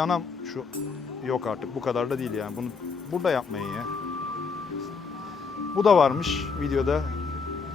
Anam şu yok artık bu kadar da değil yani. Bunu burada yapmayın ya. Bu da varmış videoda.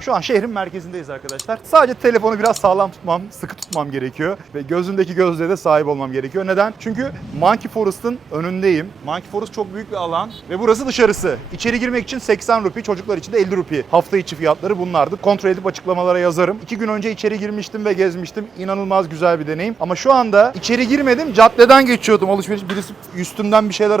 Şu an şehrin merkezindeyiz arkadaşlar. Sadece telefonu biraz sağlam tutmam, sıkı tutmam gerekiyor. Ve gözündeki gözlüğe de sahip olmam gerekiyor. Neden? Çünkü Monkey Forest'ın önündeyim. Monkey Forest çok büyük bir alan ve burası dışarısı. İçeri girmek için 80 rupi, çocuklar için de 50 rupi. Hafta içi fiyatları bunlardı. Kontrol edip açıklamalara yazarım. İki gün önce içeri girmiştim ve gezmiştim. İnanılmaz güzel bir deneyim. Ama şu anda içeri girmedim. Caddeden geçiyordum alışveriş. Birisi üstümden bir şeyler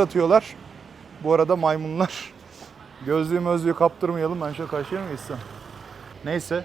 atıyorlar. Bu arada maymunlar. Gözlüğü mözlüğü kaptırmayalım. Ben şöyle karşıya mı geçsem? Neyse.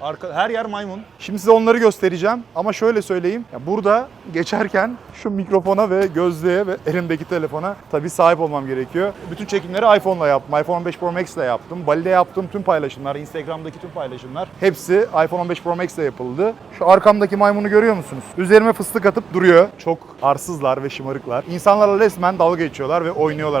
Arka, her yer maymun. Şimdi size onları göstereceğim ama şöyle söyleyeyim. Ya burada geçerken şu mikrofona ve gözlüğe ve elimdeki telefona tabii sahip olmam gerekiyor. Bütün çekimleri iPhone'la yaptım. iPhone 15 Pro Max ile yaptım. Bali'de yaptığım tüm paylaşımlar, Instagram'daki tüm paylaşımlar hepsi iPhone 15 Pro Max ile yapıldı. Şu arkamdaki maymunu görüyor musunuz? Üzerime fıstık atıp duruyor. Çok arsızlar ve şımarıklar. İnsanlarla resmen dalga geçiyorlar ve oynuyorlar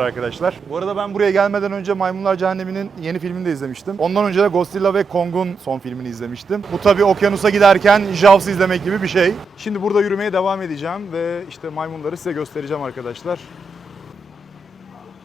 arkadaşlar. Bu arada ben buraya gelmeden önce Maymunlar Cehennemi'nin yeni filmini de izlemiştim. Ondan önce de Godzilla ve Kong'un son filmini izlemiştim. Bu tabii okyanusa giderken Jaws izlemek gibi bir şey. Şimdi burada yürümeye devam edeceğim ve işte maymunları size göstereceğim arkadaşlar.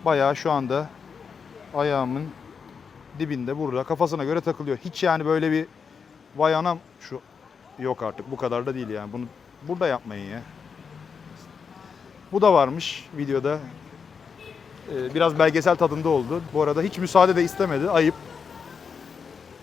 Bayağı şu anda ayağımın dibinde burada kafasına göre takılıyor. Hiç yani böyle bir vay anam şu yok artık bu kadar da değil yani. Bunu burada yapmayın ya. Bu da varmış videoda. Ee, Biraz belgesel tadında oldu. Bu arada hiç müsaade de istemedi. Ayıp.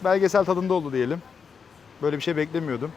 Belgesel tadında oldu diyelim. Böyle bir şey beklemiyordum.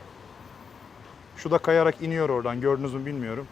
Şu da kayarak iniyor oradan. Gördünüz mü bilmiyorum.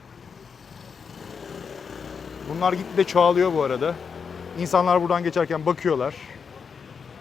Bunlar gitgide çoğalıyor bu arada. İnsanlar buradan geçerken bakıyorlar.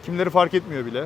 Kimleri fark etmiyor bile.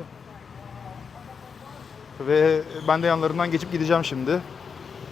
Ve ben de yanlarından geçip gideceğim şimdi.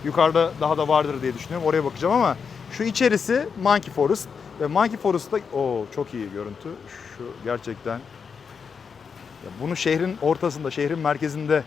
Yukarıda daha da vardır diye düşünüyorum. Oraya bakacağım ama şu içerisi Monkey Forest. Ve Monkey Forest'ta o çok iyi görüntü. Şu gerçekten bunu şehrin ortasında, şehrin merkezinde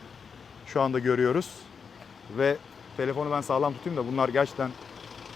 şu anda görüyoruz. Ve telefonu ben sağlam tutayım da bunlar gerçekten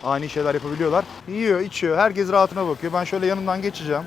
ani şeyler yapabiliyorlar. Yiyor, içiyor, herkes rahatına bakıyor. Ben şöyle yanından geçeceğim.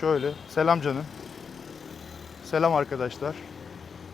Şöyle, selam canım. Selam arkadaşlar.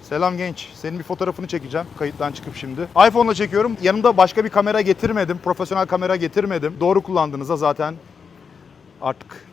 Selam genç. Senin bir fotoğrafını çekeceğim kayıttan çıkıp şimdi. iPhone'la çekiyorum. Yanımda başka bir kamera getirmedim. Profesyonel kamera getirmedim. Doğru kullandığınızda zaten artık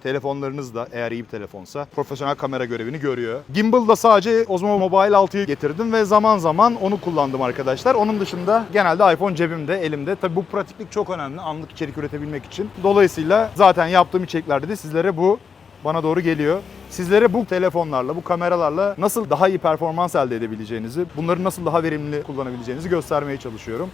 telefonlarınız da eğer iyi bir telefonsa profesyonel kamera görevini görüyor. Gimbal'da sadece Osmo Mobile 6'yı getirdim ve zaman zaman onu kullandım arkadaşlar. Onun dışında genelde iPhone cebimde, elimde. Tabii bu pratiklik çok önemli anlık içerik üretebilmek için. Dolayısıyla zaten yaptığım içeriklerde de sizlere bu bana doğru geliyor. Sizlere bu telefonlarla, bu kameralarla nasıl daha iyi performans elde edebileceğinizi, bunları nasıl daha verimli kullanabileceğinizi göstermeye çalışıyorum.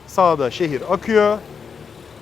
Sağda şehir akıyor.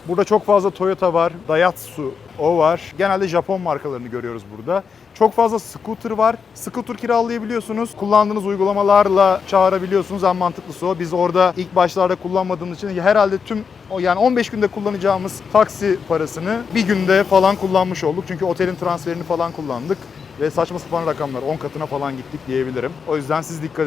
Burada çok fazla Toyota var, Daihatsu o var. Genelde Japon markalarını görüyoruz burada. Çok fazla scooter var. Scooter kiralayabiliyorsunuz. Kullandığınız uygulamalarla çağırabiliyorsunuz. En mantıklısı o. Biz orada ilk başlarda kullanmadığımız için herhalde tüm yani 15 günde kullanacağımız taksi parasını bir günde falan kullanmış olduk. Çünkü otelin transferini falan kullandık ve saçma sapan rakamlar 10 katına falan gittik diyebilirim. O yüzden siz dikkat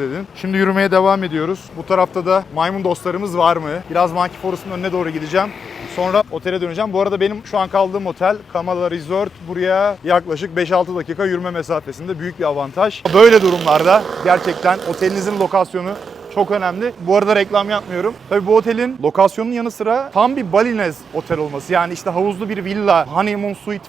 edin. Şimdi yürümeye devam ediyoruz. Bu tarafta da maymun dostlarımız var mı? Biraz Monkey Forest'ın önüne doğru gideceğim. Sonra otele döneceğim. Bu arada benim şu an kaldığım otel Kamala Resort buraya yaklaşık 5-6 dakika yürüme mesafesinde büyük bir avantaj. Böyle durumlarda gerçekten otelinizin lokasyonu çok önemli. Bu arada reklam yapmıyorum. Tabii bu otelin lokasyonun yanı sıra tam bir Balinez otel olması. Yani işte havuzlu bir villa, honeymoon suite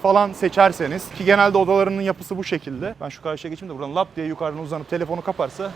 falan seçerseniz ki genelde odalarının yapısı bu şekilde. Ben şu karşıya geçeyim de buradan lap diye yukarıdan uzanıp telefonu kaparsa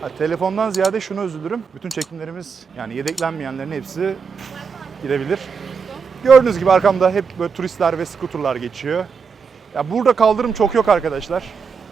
Ha, telefondan ziyade şunu üzülürüm. Bütün çekimlerimiz yani yedeklenmeyenlerin hepsi gidebilir. Gördüğünüz gibi arkamda hep böyle turistler ve skuterlar geçiyor. Ya burada kaldırım çok yok arkadaşlar.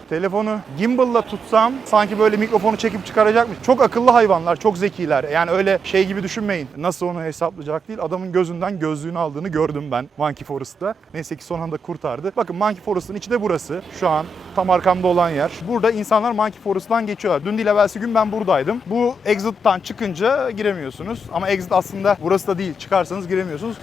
Telefonu gimbal'la tutsam sanki böyle mikrofonu çekip çıkaracakmış. Çok akıllı hayvanlar, çok zekiler. Yani öyle şey gibi düşünmeyin. Nasıl onu hesaplayacak değil. Adamın gözünden gözlüğünü aldığını gördüm ben Monkey Forest'ta. Neyse ki son anda kurtardı. Bakın Monkey Forest'ın içi de burası. Şu an tam arkamda olan yer. Burada insanlar Monkey Forest'tan geçiyorlar. Dün değil evvelsi gün ben buradaydım. Bu exit'tan çıkınca giremiyorsunuz. Ama exit aslında burası da değil. Çıkarsanız giremiyorsunuz.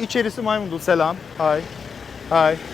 İçerisi maymun dolu. Selam. Hi. Hi.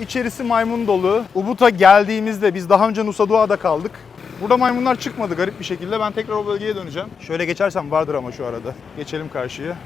İçerisi maymun dolu. Ubud'a geldiğimizde biz daha önce Nusa Dua'da kaldık. Burada maymunlar çıkmadı garip bir şekilde. Ben tekrar o bölgeye döneceğim. Şöyle geçersem vardır ama şu arada. Geçelim karşıya.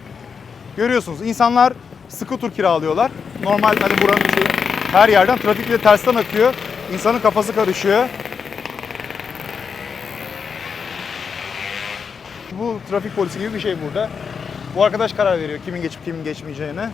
Görüyorsunuz insanlar scooter kiralıyorlar. Normal hani buranın içi her yerden trafik bile tersten akıyor. İnsanın kafası karışıyor. Bu trafik polisi gibi bir şey burada. Bu arkadaş karar veriyor kimin geçip kimin geçmeyeceğine.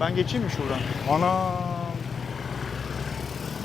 Ben geçeyim mi şuradan? Ana.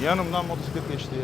Yanımdan motosiklet geçti.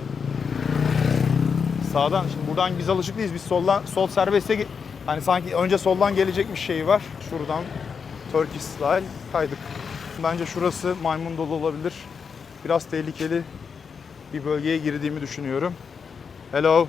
Sağdan şimdi buradan biz alışık değiliz. Biz soldan sol serbeste hani sanki önce soldan gelecekmiş şeyi var. Şuradan Turkish style kaydık. Bence şurası maymun dolu olabilir. Biraz tehlikeli bir bölgeye girdiğimi düşünüyorum. Hello.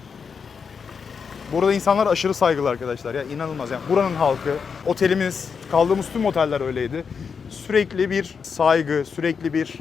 Burada insanlar aşırı saygılı arkadaşlar ya inanılmaz yani buranın halkı, otelimiz, kaldığımız tüm oteller öyleydi. Sürekli bir saygı, sürekli bir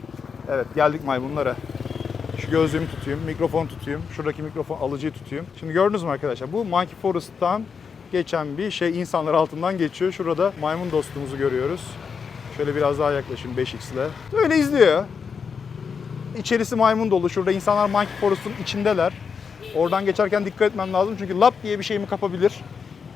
evet geldik maymunlara. Şu gözlüğümü tutayım, mikrofon tutayım, şuradaki mikrofon alıcıyı tutayım. Şimdi gördünüz mü arkadaşlar bu Monkey Forest'tan geçen bir şey insanlar altından geçiyor. Şurada maymun dostumuzu görüyoruz. Şöyle biraz daha yaklaşayım 5x ile. İzliyor. İçerisi maymun dolu. Şurada insanlar Monkey Forest'un içindeler. Oradan geçerken dikkat etmem lazım çünkü lap diye bir şeyimi kapabilir.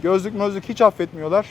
Gözlük mözlük hiç affetmiyorlar.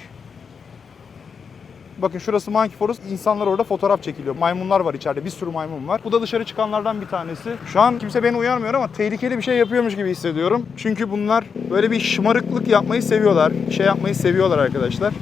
Bakın şurası Monkey Forest. İnsanlar orada fotoğraf çekiliyor. Maymunlar var içeride. Bir sürü maymun var. Bu da dışarı çıkanlardan bir tanesi. Şu an kimse beni uyarmıyor ama tehlikeli bir şey yapıyormuş gibi hissediyorum. Çünkü bunlar böyle bir şımarıklık yapmayı seviyorlar. Şey yapmayı seviyorlar arkadaşlar.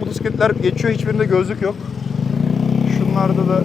Motosikletler geçiyor. Hiçbirinde gözlük yok. Şunlarda da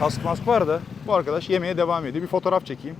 kask mask var da bu arkadaş yemeye devam ediyor. Bir fotoğraf çekeyim.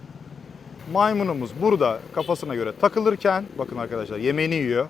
Maymunumuz burada kafasına göre takılırken bakın arkadaşlar yemeğini yiyor.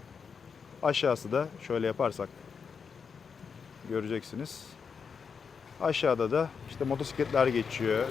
Aşağısı da şöyle yaparsak göreceksiniz. Aşağıda da işte motosikletler geçiyor.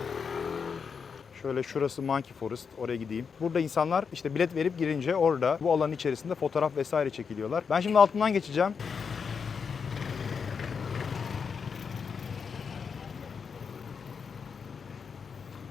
Şöyle şurası Monkey Forest. Oraya gideyim. Burada insanlar işte bilet verip girince orada bu alanın içerisinde fotoğraf vesaire çekiliyorlar. Ben şimdi altından geçeceğim.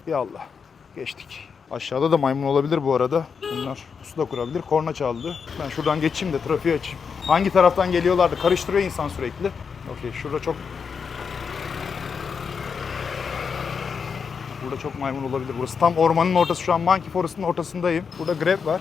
Ya Allah. Geçtik. Aşağıda da maymun olabilir bu arada. Bunlar pusu da kurabilir. Korna çaldı. Ben şuradan geçeyim de trafiği açayım. Hangi taraftan geliyorlardı? Karıştırıyor insan sürekli. Okey şurada çok... Burada çok maymun olabilir. Burası tam ormanın ortası. Şu an Monkey Forest'ın ortasındayım. Burada Grab var.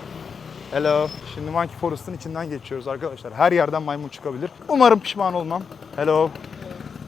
Hello. Şimdi Monkey Forest'ın içinden geçiyoruz arkadaşlar. Her yerden maymun çıkabilir. Umarım pişman olmam. Hello.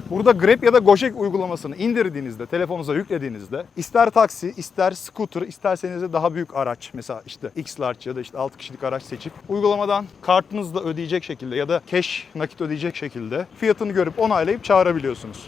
Burada Grab ya da Gojek uygulamasını indirdiğinizde, telefonunuza yüklediğinizde ister taksi, ister scooter, isterseniz de daha büyük araç mesela işte X-Large ya da işte 6 kişilik araç seçip uygulamadan kartınızla ödeyecek şekilde ya da cash nakit ödeyecek şekilde fiyatını görüp onaylayıp çağırabiliyorsunuz.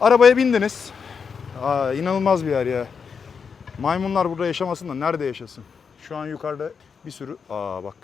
Arabaya bindiniz. Aa, inanılmaz bir yer ya. Maymunlar burada yaşamasın da nerede yaşasın? Şu an yukarıda bir sürü... Aa bak.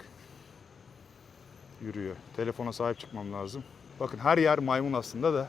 Yürüyor. Telefona sahip çıkmam lazım. Bakın her yer maymun aslında da.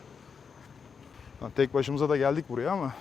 Tek başımıza da geldik buraya ama.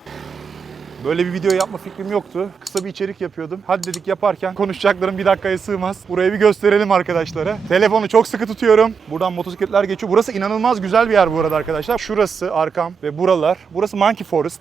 Böyle bir video yapma fikrim yoktu. Kısa bir içerik yapıyordum. Hadi dedik yaparken konuşacaklarım bir dakikaya sığmaz. Burayı bir gösterelim arkadaşlara. Telefonu çok sıkı tutuyorum. Buradan motosikletler geçiyor. Burası inanılmaz güzel bir yer bu arada arkadaşlar. Şurası arkam ve buralar. Burası Monkey Forest.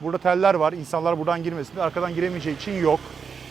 Burada teller var. İnsanlar buradan girmesin. Arkadan giremeyeceği için yok.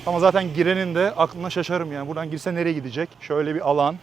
Ama zaten girenin de aklına şaşarım yani. Buradan girse nereye gidecek? Şöyle bir alan.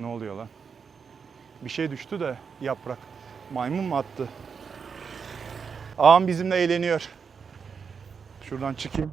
Ne oluyor lan? Bir şey düştü de yaprak. Maymun mu attı? Ağam bizimle eğleniyor. Şuradan çıkayım.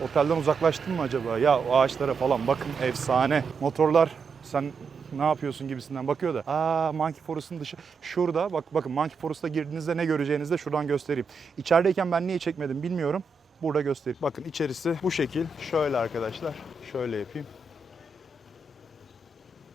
Otelden uzaklaştın mı acaba? Ya o ağaçlara falan bakın efsane. Motorlar sen ne yapıyorsun gibisinden bakıyor da. Aa Monkey Forest'ın dışı. Şurada bak bakın Monkey Forest'a girdiğinizde ne göreceğinizi de şuradan göstereyim. İçerideyken ben niye çekmedim bilmiyorum. Burada göstereyim. Bakın içerisi bu şekil. Şöyle arkadaşlar. Şöyle yapayım.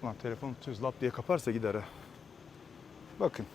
Ulan telefonu tutuyoruz lap diye kaparsa gider ha. Bakın.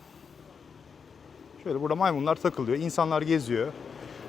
Şöyle burada maymunlar takılıyor. insanlar geziyor.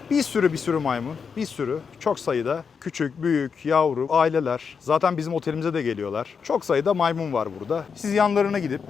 Bir sürü bir sürü maymun. Bir sürü. Çok sayıda. Küçük, büyük, yavru, aileler. Zaten bizim otelimize de geliyorlar. Çok sayıda maymun var burada. Siz yanlarına gidip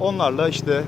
onlarla işte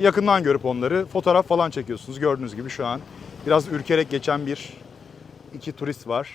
yakından görüp onları fotoğraf falan çekiyorsunuz. Gördüğünüz gibi şu an biraz ürkerek geçen bir iki turist var.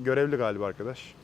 Görevli galiba arkadaş.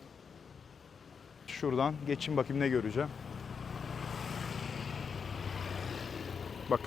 Şuradan geçeyim bakayım ne göreceğim. Bak.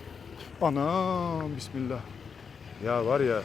Ana bismillah. Ya var ya.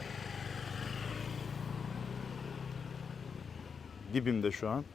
Dibimde şu an.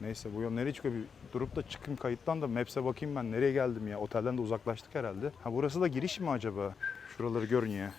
Neyse bu yol nereye çıkıyor? Bir durup da çıkayım kayıttan da Maps'e bakayım ben nereye geldim ya. Otelden de uzaklaştık herhalde. Ha burası da giriş mi acaba? Şuraları görün ya.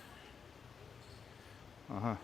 Aha.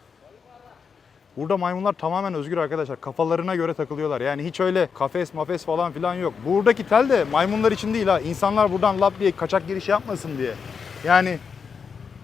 Burada maymunlar tamamen özgür arkadaşlar. Kafalarına göre takılıyorlar. Yani hiç öyle kafes mafes falan filan yok. Buradaki tel de maymunlar için değil ha. İnsanlar buradan lap diye kaçak giriş yapmasın diye. Yani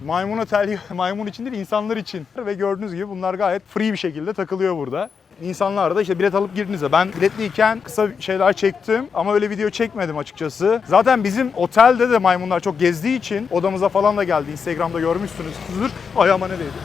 Maymun otel maymun için değil insanlar için. Ve gördüğünüz gibi bunlar gayet free bir şekilde takılıyor burada. İnsanlar da işte bilet alıp girdiğinizde ben biletliyken kısa şeyler çektim ama öyle video çekmedim açıkçası. Zaten bizim otelde de maymunlar çok gezdiği için odamıza falan da geldi. Instagram'da görmüşsünüzdür. Ayağıma ne değdi?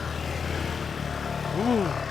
Uuu.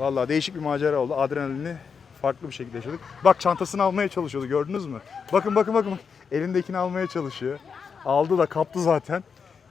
Vallahi değişik bir macera oldu. Adrenalini farklı bir şekilde yaşadık. Bak çantasını almaya çalışıyordu gördünüz mü? Bakın bakın bakın. Elindekini almaya çalışıyor. Aldı da kaptı zaten.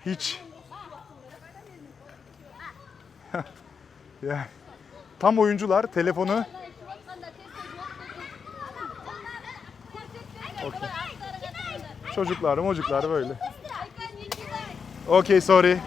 Hiç yani tam oyuncular telefonu çocuklar mocuklar böyle. Okey sorry.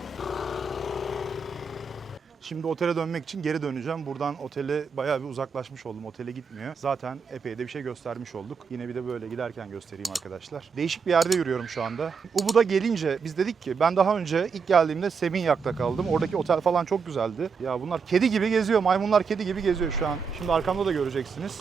Şimdi otele dönmek için geri döneceğim. Buradan otele bayağı bir uzaklaşmış oldum. Otele gitmiyor. Zaten epey de bir şey göstermiş olduk. Yine bir de böyle giderken göstereyim arkadaşlar. Değişik bir yerde yürüyorum şu anda. Ubud'a gelince biz dedik ki ben daha önce ilk geldiğimde Seminyak'ta kaldım. Oradaki otel falan çok güzeldi. Ya bunlar kedi gibi geziyor. Maymunlar kedi gibi geziyor şu an. Şimdi arkamda da göreceksiniz.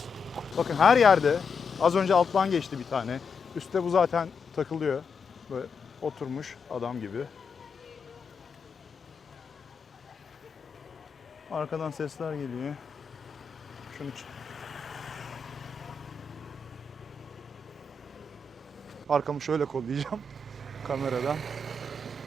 Bakın her yerde az önce alttan geçti bir tane. Üstte bu zaten takılıyor. Böyle oturmuş adam gibi. Arkadan sesler geliyor. Şunu Arkamı şöyle kollayacağım kameradan.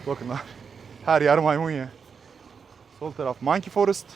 Bakın her yer maymun ya. Sol taraf Monkey Forest.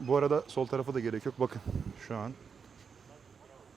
Bu arada sol tarafa da gerek yok. Bakın şu an.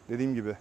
Dediğim gibi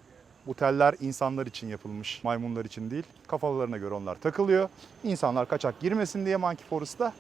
bu teller insanlar için yapılmış, maymunlar için değil. Kafalarına göre onlar takılıyor. İnsanlar kaçak girmesin diye Monkey Forest'ta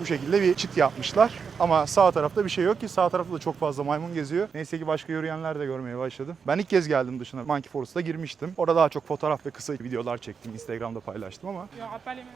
bu şekilde bir çit yapmışlar. Ama sağ tarafta bir şey yok ki. Sağ tarafta da çok fazla maymun geziyor. Neyse ki başka yürüyenler de görmeye başladım. Ben ilk kez geldim dışına. Monkey Forest'a girmiştim. Orada daha çok fotoğraf ve kısa videolar çektim. Instagram'da paylaştım ama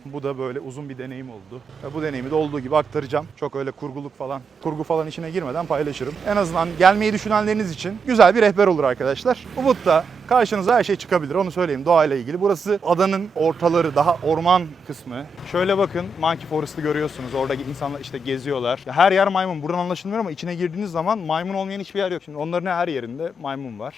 bu da böyle uzun bir deneyim oldu. Ve bu deneyimi de olduğu gibi aktaracağım. Çok öyle kurguluk falan, kurgu falan içine girmeden paylaşırım. En azından gelmeyi düşünenleriniz için güzel bir rehber olur arkadaşlar. Ubud'da karşınıza her şey çıkabilir onu söyleyeyim doğayla ilgili. Burası adanın ortaları daha orman kısmı. Şöyle bakın Monkey Forest'ı görüyorsunuz. Oradaki insanlar işte geziyorlar. Her yer maymun. Buradan anlaşılmıyor ama içine girdiğiniz zaman maymun olmayan hiçbir yer yok. Şimdi onların her yerinde maymun var.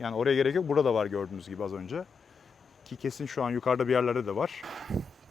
Yani oraya gerek yok. Burada da var gördüğünüz gibi az önce. Ki kesin şu an yukarıda bir yerlerde de var.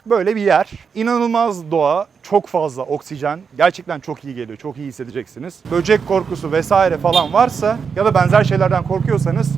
Böyle bir yer. İnanılmaz doğa, çok fazla oksijen. Gerçekten çok iyi geliyor, çok iyi hissedeceksiniz. Böcek korkusu vesaire falan varsa ya da benzer şeylerden korkuyorsanız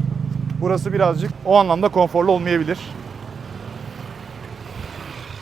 burası birazcık o anlamda konforlu olmayabilir.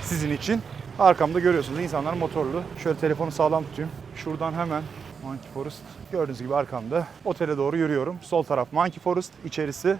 Sizin için. Arkamda görüyorsunuz insanlar motorlu. Şöyle telefonu sağlam tutayım. Şuradan hemen Monkey Forest. Gördüğünüz gibi arkamda. Otele doğru yürüyorum. Sol taraf Monkey Forest. içerisi.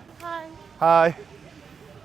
Hi.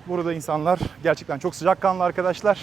Burada insanlar gerçekten çok sıcakkanlı arkadaşlar.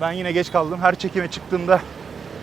Ben yine geç kaldım. Her çekime çıktığımda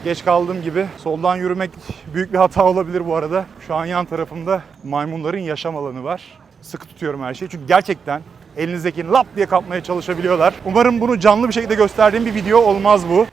geç kaldığım gibi. Soldan yürümek büyük bir hata olabilir bu arada. Şu an yan tarafımda maymunların yaşam alanı var. Sıkı tutuyorum her şeyi çünkü gerçekten elinizdekini lap diye kapmaya çalışabiliyorlar. Umarım bunu canlı bir şekilde gösterdiğim bir video olmaz bu.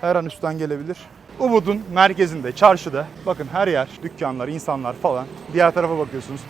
Her an üstten gelebilir. Ubud'un merkezinde, çarşıda bakın her yer, dükkanlar, insanlar falan. Diğer tarafa bakıyorsunuz.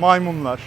Maymunlar,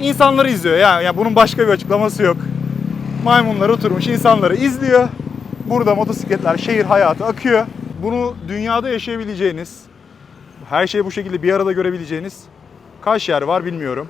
İnsanları izliyor ya. Yani bunun başka bir açıklaması yok. Maymunlar oturmuş insanları izliyor. Burada motosikletler, şehir hayatı akıyor. Bunu dünyada yaşayabileceğiniz, her şeyi bu şekilde bir arada görebileceğiniz kaç yer var bilmiyorum.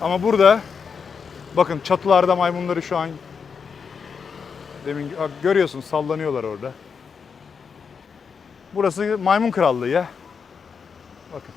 Ama burada bakın çatılarda maymunları şu an demin Bak görüyorsunuz sallanıyorlar orada. Burası maymun krallığı ya. Bakın.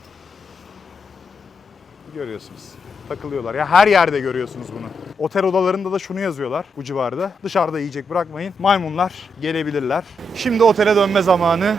Görüyorsunuz. Takılıyorlar. Ya her yerde görüyorsunuz bunu. Otel odalarında da şunu yazıyorlar bu civarda. Dışarıda yiyecek bırakmayın. Maymunlar gelebilirler. Şimdi otele dönme zamanı.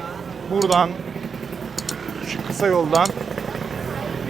Buradan şu kısa yoldan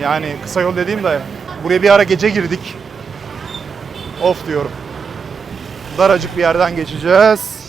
yani kısa yol dediğim de buraya bir ara gece girdik. Of diyorum. Daracık bir yerden geçeceğiz.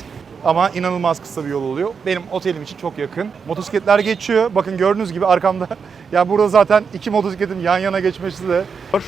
Ama inanılmaz kısa bir yol oluyor. Benim otelim için çok yakın. Motosikletler geçiyor. Bakın gördüğünüz gibi arkamda. ya burada zaten iki motosikletin yan yana geçmesi de var.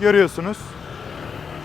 Görüyorsunuz.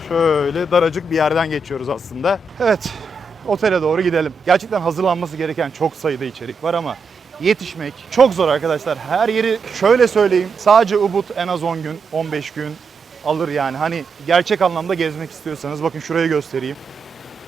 Şöyle daracık bir yerden geçiyoruz aslında. Evet. Otele doğru gidelim. Gerçekten hazırlanması gereken çok sayıda içerik var ama yetişmek çok zor arkadaşlar. Her yeri şöyle söyleyeyim. Sadece Ubud en az 10 gün, 15 gün alır yani. Hani gerçek anlamda gezmek istiyorsanız bakın şurayı göstereyim.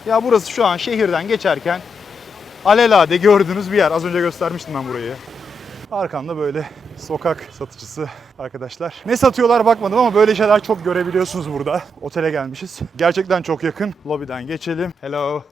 Ya burası şu an şehirden geçerken alelade gördüğünüz bir yer. Az önce göstermiştim ben burayı. Arkamda böyle sokak satıcısı arkadaşlar. Ne satıyorlar bakmadım ama böyle şeyler çok görebiliyorsunuz burada. Otele gelmişiz. Gerçekten çok yakın. Lobiden geçelim. Hello.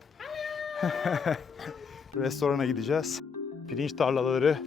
Restorana gideceğiz. Pirinç tarlaları.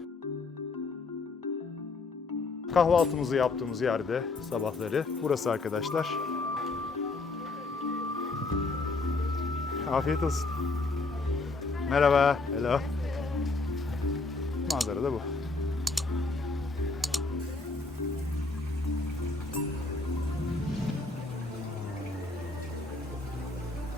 Kahvaltımızı yaptığımız yerde sabahları. Burası arkadaşlar. Afiyet olsun. Merhaba. Hello. Manzara da bu.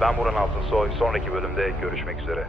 Ben Burhan Altınsoy. Sonraki bölümde görüşmek üzere.